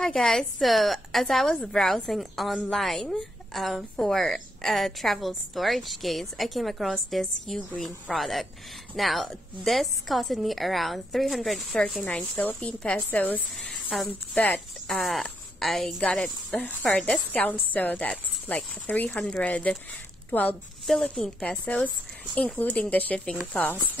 Hi guys, so as I was browsing online uh, for a travel storage case, I came across this Ugreen product. Now, this costed me around 339 Philippine pesos, um, but uh, I got it for a discount, so that's like 312 Philippine pesos, including the shipping cost.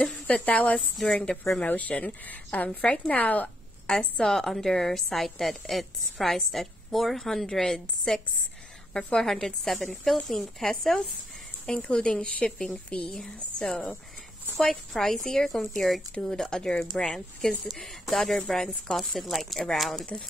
but that was during the promotion. Um, right now, I saw on their site that it's priced at 406 or 407 Philippine pesos, including shipping fee. So it's quite pricier compared to the other brands because the other brands costed like around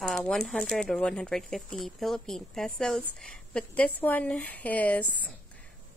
uh, 100 or 150 Philippine pesos, but this one is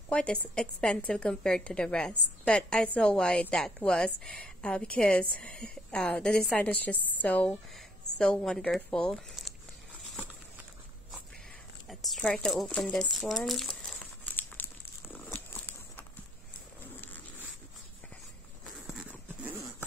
quite as expensive compared to the rest. But I saw why that was uh, because uh, the design is just so so wonderful. Let's try to open this one.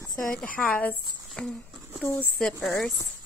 So it has two zippers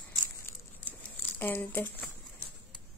and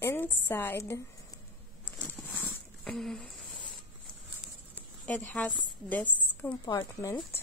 inside it has this compartment.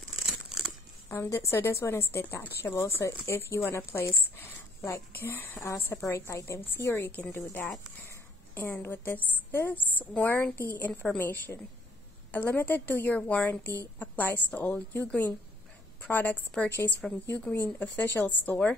Um, th so this one is detachable. So if you want to place like uh, separate items here you can do that. And with this is warranty information a limited two-year warranty applies to all Ugreen products purchased from Ugreen official store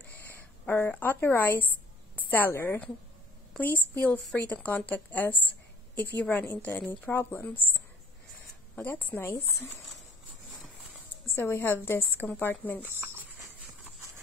or authorized seller. Please feel free to contact us if you run into any problems well, that's nice. So we have this compartment.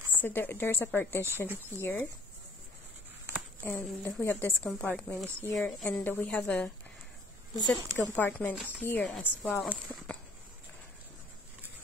So there, there's a partition here. And we have this compartment here. And we have a zip compartment here as well.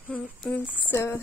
Mm-hmm. so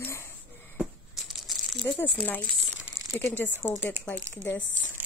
this is nice. You can just hold it like this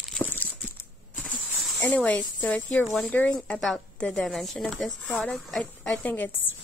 Anyways, so if you're wondering about the dimension of this product, I, I think it's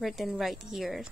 written right here.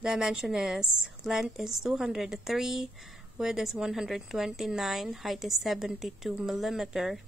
Dimension is, length is 203, width is 129, height is 72 millimeter.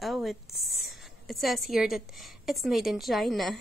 Oh, it's, it says here that it's made in China.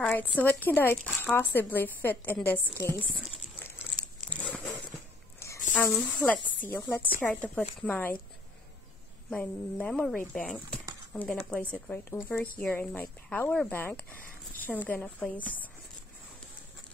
Alright, so what could I possibly fit in this case? Um let's see. Let's try to put my my memory bank. I'm gonna place it right over here in my power bank. I'm gonna place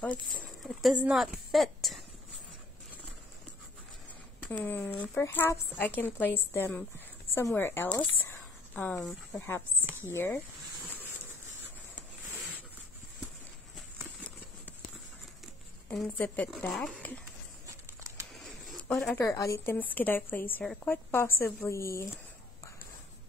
oh it does not fit. Hmm, perhaps I can place them somewhere else. Um, perhaps here. And zip it back what other items could I place here? Quite possibly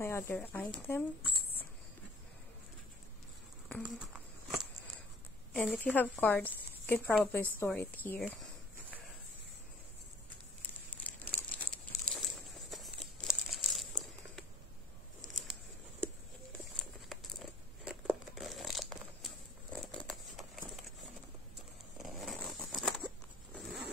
my other items. Mm. And if you have cards, you can probably store it here.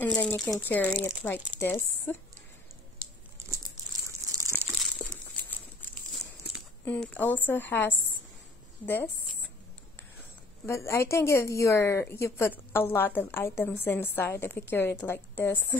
And then you can carry it like this. And it also has this. But I think if you're you put a lot of items inside if you carry it like this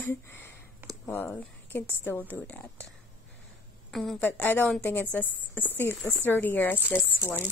well you can still do that. Mm, but I don't think it's as, as sturdier as this one